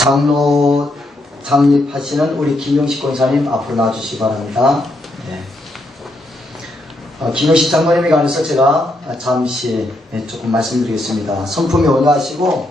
장로 장립하시는 우리 김용식 권사님 앞으로 나와주시기 바랍니다. 네. 어, 김용식 장로님에 관해서 제가 잠시 네, 조금 말씀드리겠습니다. 성품이 온화하시고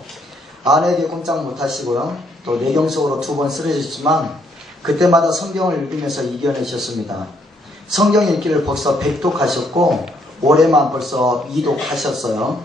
아내에게 꼼짝 못하시고요. 또 내경 속으로 두 번 쓰러졌지만 그때마다 성경을 읽으면서 이겨내셨습니다. 성경 읽기를 벌써 백독하셨고 올해만 벌써 이독하셨어요.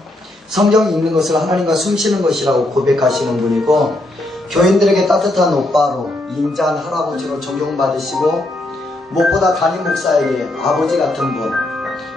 성경 읽는 것을 하나님과 숨쉬는 것이라고 고백하시는 분이고 교인들에게 따뜻한 오빠로 인자한 할아버지로 존경받으시고 무엇보다 담임 목사에게 아버지 같은 분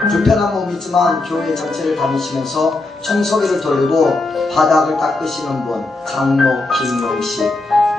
불편한 몸이지만 교회 전체를 다니시면서 청소기를 돌리고 바닥을 닦으시는 분 장로 김용식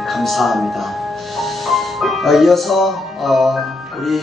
감사합니다. 어, 이어서 어, 우리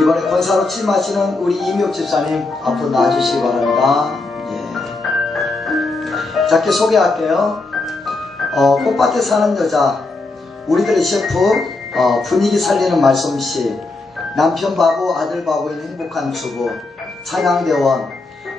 이번에 권사로 취임하시는 우리 이미옥 집사님 앞으로 나와주시기 바랍니다. 예. 짧게 소개할게요. 어, 꽃밭에 사는 여자, 우리들의 셰프, 어, 분위기 살리는 말솜씨, 남편 바보, 아들 바보인 행복한 주부, 찬양대원,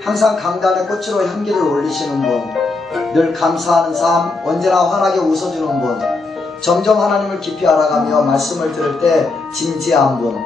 항상 강단의 꽃으로 향기를 올리시는 분, 늘 감사하는 삶, 언제나 환하게 웃어주는 분, 점점 하나님을 깊이 알아가며 말씀을 들을 때 진지한 분,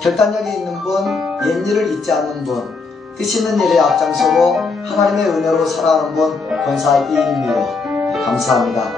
결단력이 있는 분, 옛일을 잊지 않는 분, 뜻 있는 일에 앞장서고 하나님의 은혜로 살아가는 분, 권사 이인미요. 감사합니다.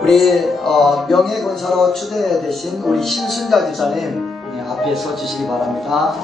우리 어, 명예권사로 추대되신 우리 신순자 집사님 네, 앞에 서 주시기 바랍니다.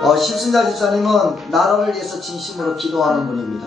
어, 신순자 집사님은 나라를 위해서 진심으로 기도하는 분입니다.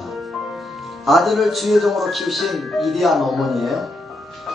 아들을 주의 종으로 키우신 위대한 어머니예요.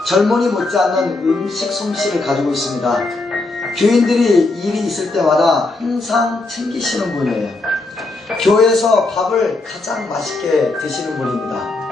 젊은이 못지않는 음식 솜씨를 가지고 있습니다. 교인들이 일이 있을 때마다 항상 챙기시는 분이에요. 교회에서 밥을 가장 맛있게 드시는 분입니다.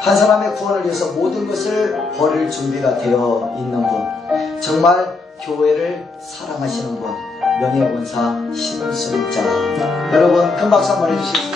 한 사람의 구원을 위해서 모든 것을 버릴 준비가 되어 있는 분. 정말 교회를 사랑하시는 분. 명예원사 신순자. 여러분 큰 박수 한번 해주시겠습니다.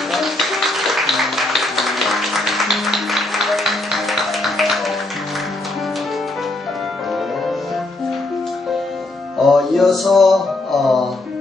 어, 이어서 어,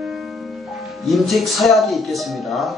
임직 서약이 있겠습니다.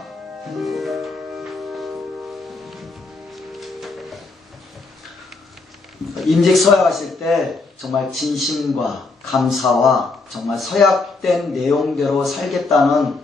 임직 서약하실 때 정말 진심과 감사와 정말 서약된 내용대로 살겠다는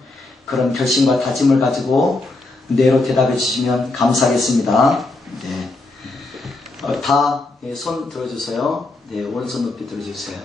그런 결심과 다짐을 가지고 내로 대답해 주시면 감사하겠습니다. 네. 어, 다손 들어주세요. 네, 오른손 높이 들어주세요.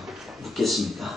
묻겠습니다.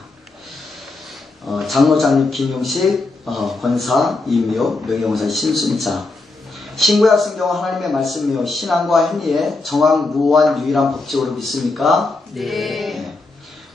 어, 장로 장님 김용식, 어, 권사 이미호, 명예원사 신순자. 신구약 성경 하나님의 말씀이요 신앙과 행위에 정확 무한 유일한 법칙으로 믿습니까? 네.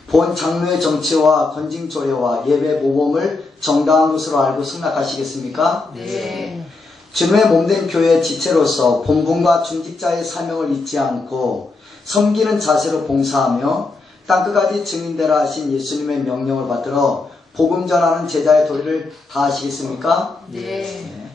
본 장로의 정치와 건징 조례와 예배 모범을 정당한 것으로 알고 승낙하시겠습니까? 네. 주님의 몸된 교회 지체로서 본분과 중직자의 사명을 잊지 않고 섬기는 자세로 봉사하며 땅끝까지 증인되라 하신 예수님의 명령을 받들어 복음 전하는 제자의 도리를 다하시겠습니까? 네.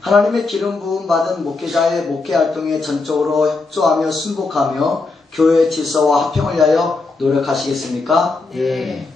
하나님의 기름 부음 받은 목회자의 목회 활동에 전적으로 협조하며 순복하며 교회의 질서와 화평을 위하여 노력하시겠습니까? 네.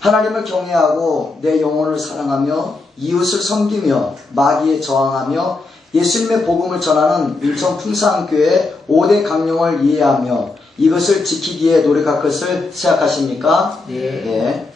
하나님을 경외하고 내 영혼을 사랑하며 이웃을 섬기며 마귀에 저항하며 예수님의 복음을 전하는 인천 풍산교회 5대 강령을 이해하며 이것을 지키기 위해 노력할 것을 생각하십니까? 네.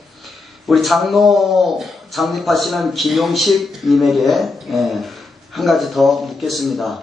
우리 장로 장립하시는 김용식 님에게 예, 한 가지 더 묻겠습니다.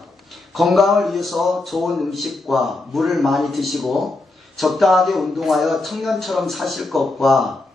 건강을 위해서 좋은 음식과 물을 많이 드시고 적당하게 운동하여 청년처럼 사실 것과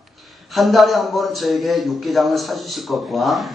한 달에 한 번은 저에게 육개장을 사주실 것과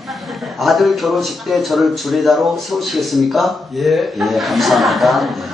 아들 결혼식 때 저를 주례자로 세우시겠습니까? 예. 예, 감사합니다. 네.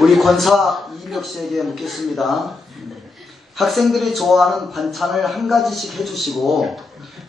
우리 권사 이인혁 씨에게 묻겠습니다. 학생들이 좋아하는 반찬을 한 가지씩 해주시고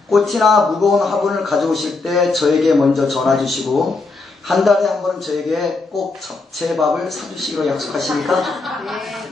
꽃이나 무거운 화분을 가져오실 때 저에게 먼저 전화 주시고 한 달에 한 번은 저에게 꼭 잡채밥을 사주시기로 약속하십니까?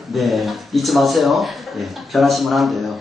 네, 잊지 마세요. 네, 변하시면 안 돼요.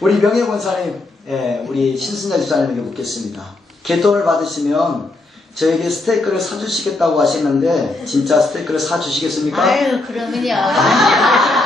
우리 명예권사님, 예, 우리 신순자 집사님에게 묻겠습니다. 개돈을 받으시면 저에게 스테이크를 사주시겠다고 하시는데 진짜 스테이크를 사주시겠습니까? 아유, 그러면요.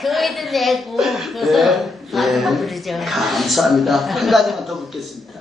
교회도 내고, 그래서 네, 네. 하고 그러죠. 감사합니다. 한 가지만 더 묻겠습니다.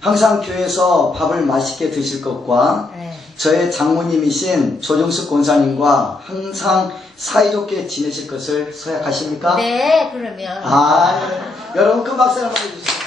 항상 교회에서 밥을 맛있게 드실 것과 네. 저의 장모님이신 조정숙 권사님과 항상 사이좋게 지내실 것을 서약하십니까? 네, 그러면. 아, 네. 여러분 큰 박수 한번 해주세요.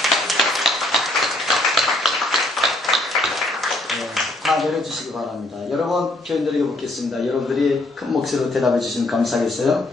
네, 다 내려주시기 바랍니다. 여러분 표현 드리고 묻겠습니다. 여러분들이 큰 목소리로 대답해 주시면 감사하겠어요.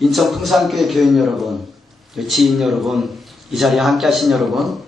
인천 풍산교회 교인 여러분, 지인 여러분, 이 자리에 함께 하신 여러분,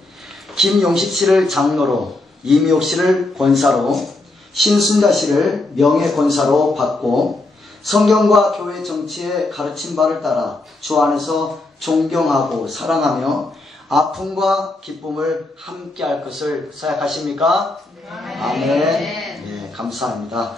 김용식 씨를 장로로, 이미옥 씨를 권사로, 신순자 씨를 명예 권사로 받고 성경과 교회 정치의 가르친 바를 따라 주 안에서 존경하고 사랑하며 아픔과 기쁨을 함께 할 것을 생각하십니까? 아멘. 네, 감사합니다.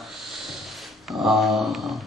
아,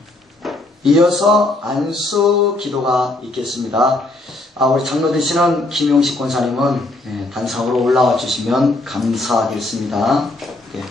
이어서 안수 기도가 있겠습니다. 아, 우리 장로 되시는 김용식 권사님은 네, 단상으로 올라와 주시면 감사하겠습니다. 네.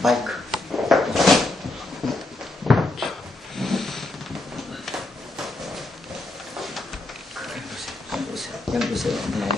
마이크. 여기 보세요. 여기 보세요. 네.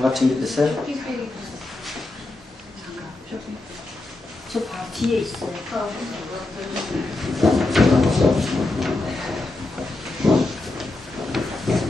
장갑 챙겨드세요. 저 바로 뒤에 있어요.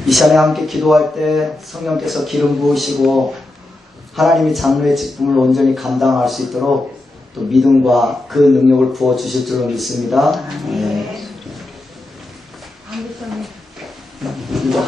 이 시간에 함께 기도할 때 성령께서 기름 부으시고 하나님이 장로의 직분을 온전히 감당할 수 있도록 또 믿음과 그 능력을 부어 주실 줄로 믿습니다. 네. 이거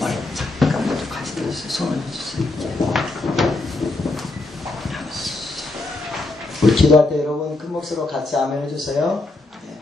마이크 잠깐만 좀 같이 들어주세요. 손을 해주세요. 우리 기도할 때 여러분 큰 목소리로 같이 아멘 해주세요. 네.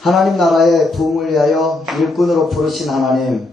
하나님 나라의 부흥을 위하여 일꾼으로 부르신 하나님,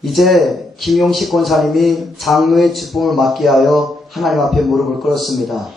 이제 김용식 권사님이 장로의 직분을 맡게 하여 하나님 앞에 무릎을 꿇었습니다.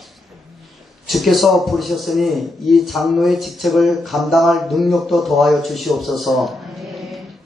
주께서 부르셨으니 이 장로의 직책을 감당할 능력도 더하여 주시옵소서.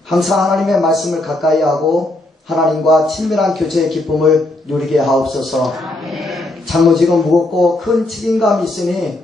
항상 하나님의 말씀을 가까이 하고 하나님과 친밀한 교제의 기쁨을 누리게 하옵소서. 장로직은 무겁고 큰 책임감이 있으니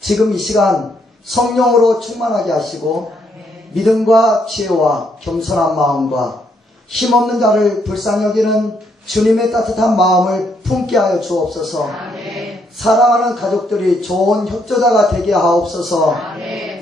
지금 이 시간 성령으로 충만하게 하시고 믿음과 지혜와 겸손한 마음과 힘없는 자를 불쌍히 여기는 주님의 따뜻한 마음을 품게 하여 주옵소서. 사랑하는 가족들이 좋은 협조자가 되게 하옵소서.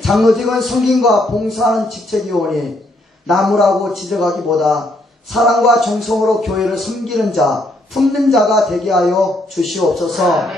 장로직은 성김과 봉사하는 직책이 오니 나무라고 지적하기보다 사랑과 정성으로 교회를 섬기는 자, 품는 자가 되게 하여 주시옵소서.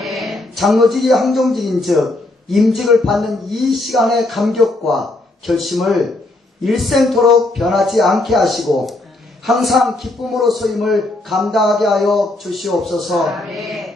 장로직이 항정직인 즉 임직을 받는 이 시간의 감격과 결심을 일생토록 변하지 않게 하시고 항상 기쁨으로 소임을 감당하게 하여 주시옵소서.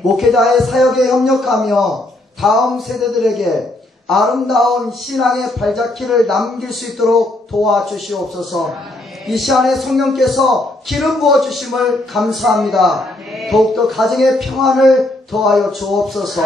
목회자의 사역에 협력하며 다음 세대들에게 아름다운 신앙의 발자취를 남길 수 있도록 도와주시옵소서. 이 시간에 성령께서 기름 부어 주심을 감사합니다. 더욱더 가정의 평안을 더하여 주옵소서.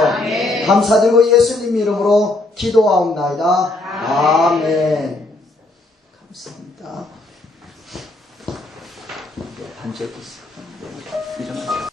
감사드리고 예수님 이름으로 기도하옵나이다. 아멘. 감사합니다. 네. 네, 일어나세요.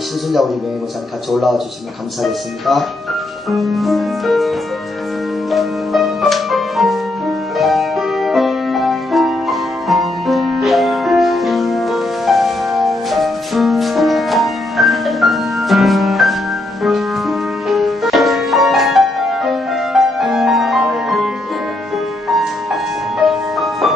신순자 우리 명예 권사님 같이 올라와 주시면 감사하겠습니다.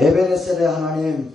에베레셀의 하나님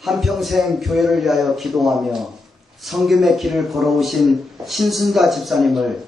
한평생 교회를 위하여 기도하며 성김의 길을 걸어오신 신순자 집사님을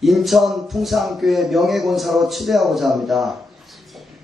인천 풍산교회 명예권사로 추대하고자 합니다.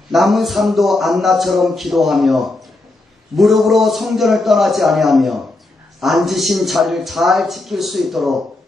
남은 삶도 안나처럼 기도하며 무릎으로 성전을 떠나지 아니하며 앉으신 자리를 잘 지킬 수 있도록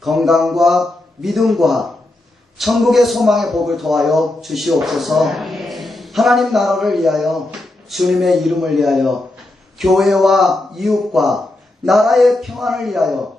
건강과 믿음과 천국의 소망의 복을 더하여 주시옵소서. 하나님 나라를 위하여 주님의 이름을 위하여 교회와 이웃과 나라의 평안을 위하여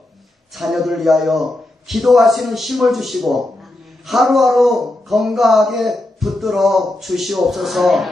자녀들 위하여 기도하시는 힘을 주시고 하루하루 건강하게 붙들어 주시옵소서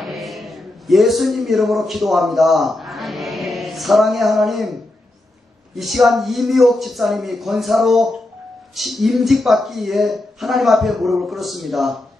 예수님 이름으로 기도합니다. 사랑의 하나님 이 시간 이미옥 집사님이 권사로 임직받기 위해 하나님 앞에 무릎을 꿇었습니다.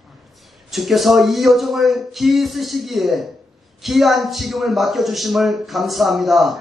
주께서 이 여정을 기이 쓰시기에 귀한 직임을 맡겨주심을 감사합니다.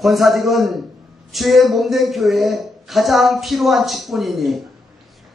권사직은 주의 몸된 교회에 가장 필요한 직분이니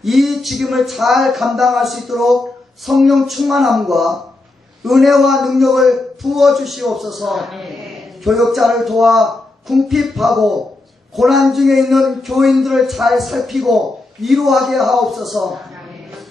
이 직임을 잘 감당할 수 있도록 성령 충만함과 은혜와 능력을 부어주시옵소서 교육자를 도와 궁핍하고 고난 중에 있는 교인들을 잘 살피고 위로하게 하옵소서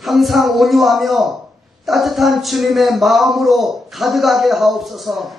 항상 온유하며 따뜻한 주님의 마음으로 가득하게 하옵소서.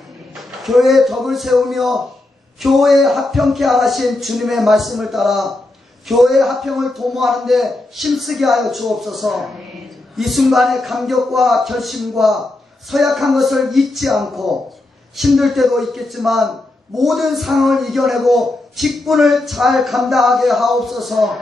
교회의 덕을 세우며 교회 합평케 하신 주님의 말씀을 따라 교회 합평을 도모하는데 힘쓰게 하여 주옵소서. 이 순간의 감격과 결심과 서약한 것을 잊지 않고 힘들 때도 있겠지만 모든 상황을 이겨내고 직분을 잘 감당하게 하옵소서.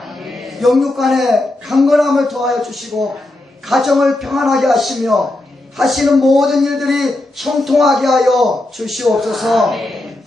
영육간에 강건함을 더하여 주시고 가정을 평안하게 하시며 하시는 모든 일들이 형통하게 하여 주시옵소서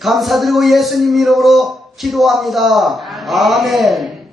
감사드리고 예수님 이름으로 기도합니다. 아멘.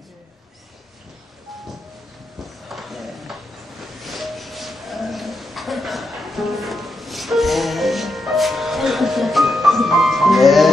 네.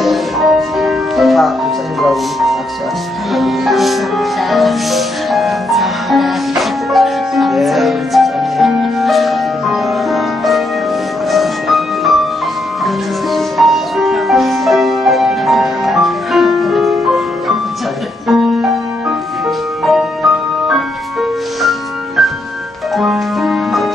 자, 목사님들하고 박수하시죠.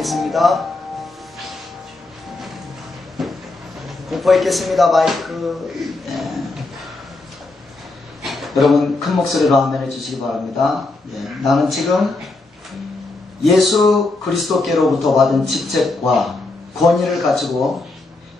있겠습니다. 공포 있겠습니다. 마이크. 네. 여러분 큰 목소리로 한번 해주시기 바랍니다. 네, 나는 지금 예수 그리스도께로부터 받은 직책과 권위를 가지고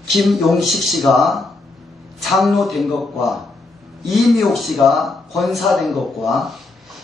김용식 씨가 장로 된 것과 이미옥 씨가 권사 된 것과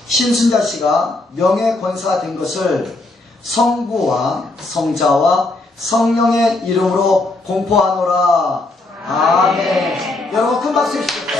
신순자 씨가 명예 권사 된 것을 성부와 성자와 성령의 이름으로 공포하노라. 아멘. 여러분 큰 박수 주십시오.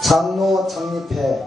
장로 장립해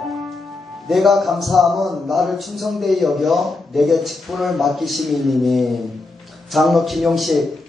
내가 감사함은 나를 충성되이 여겨 내게 직분을 맡기심이니니 장로 김용식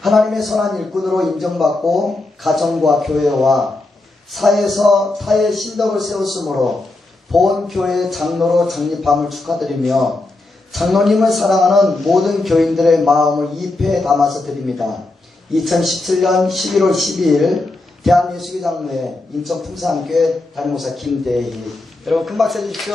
하나님의 선한 일꾼으로 인정받고 가정과 교회와 사회에서 타의 신덕을 세웠으므로 보은교회 장로로 장립함을 축하드리며 장로님을 사랑하는 모든 교인들의 마음을 잎에 담아서 드립니다. 2017년 11월 12일 대한예수교 장로회 인천풍산교회 담임목사 김대희 여러분 큰 박수 해주십시오.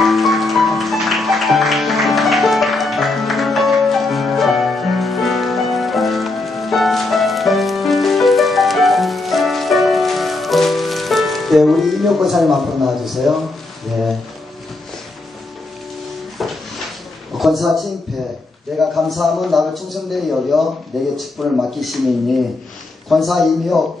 사함은 나를 충성되이 여겨 내게 직분을 맡기심이니? 권사 임효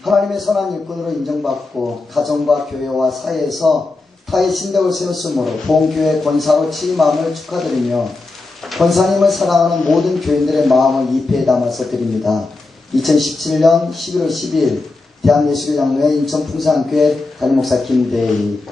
하나님의 선한 일꾼으로 인정받고 가정과 교회와 사회에서 타의 신덕을 세웠으므로 보험교회 권사로 취임함을 축하드리며 권사님을 사랑하는 모든 교인들의 마음을 잎에 담아서 드립니다. 2017년 11월 12일 대한예수교 장로회 인천풍산교회 담임목사 김대희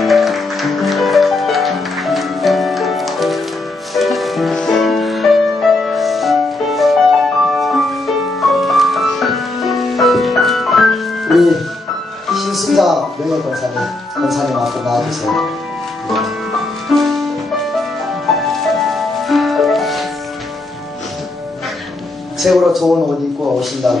좋은 옷 입고 오신다고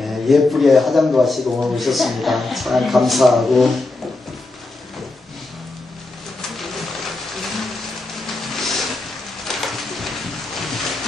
예, 예쁘게 화장도 하시고 오셨습니다. 참 감사하고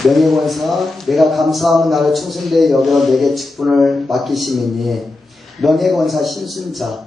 명예권사 내가 감사함은 나를 충성되이 여겨 내게 직분을 맡기심이니 명예권사 신순자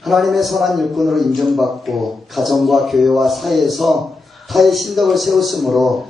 하나님의 선한 일꾼으로 인정받고 가정과 교회와 사회에서 타의 신덕을 세웠으므로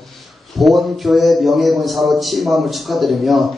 보은교회 명예권사로 취임함을 축하드리며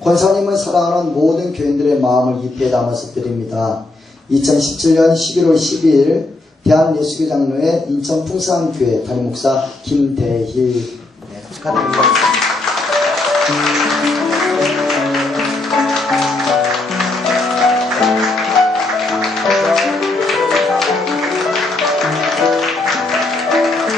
권사님을 사랑하는 모든 교인들의 마음을 잎에 담아서 드립니다. 2017년 11월 12일 대한예수교 장로회 인천 풍산교회 담임 목사 김대희 네, 축하드립니다.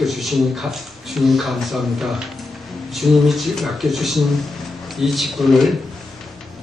맡겨주신 가- 주님 감사합니다. 주님이 지- 맡겨주신 이 직분을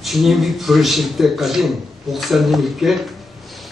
주님이 부르실 때까지 목사님께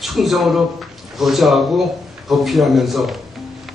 충성으로 보좌하고 보필하면서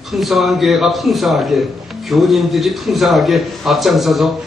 풍성한 교회가 풍성하게 교우님들이 풍성하게 앞장서서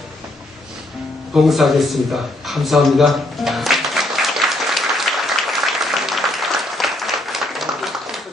봉사하겠습니다. 감사합니다.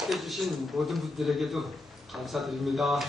해주신 모든 분들에게도 감사드립니다.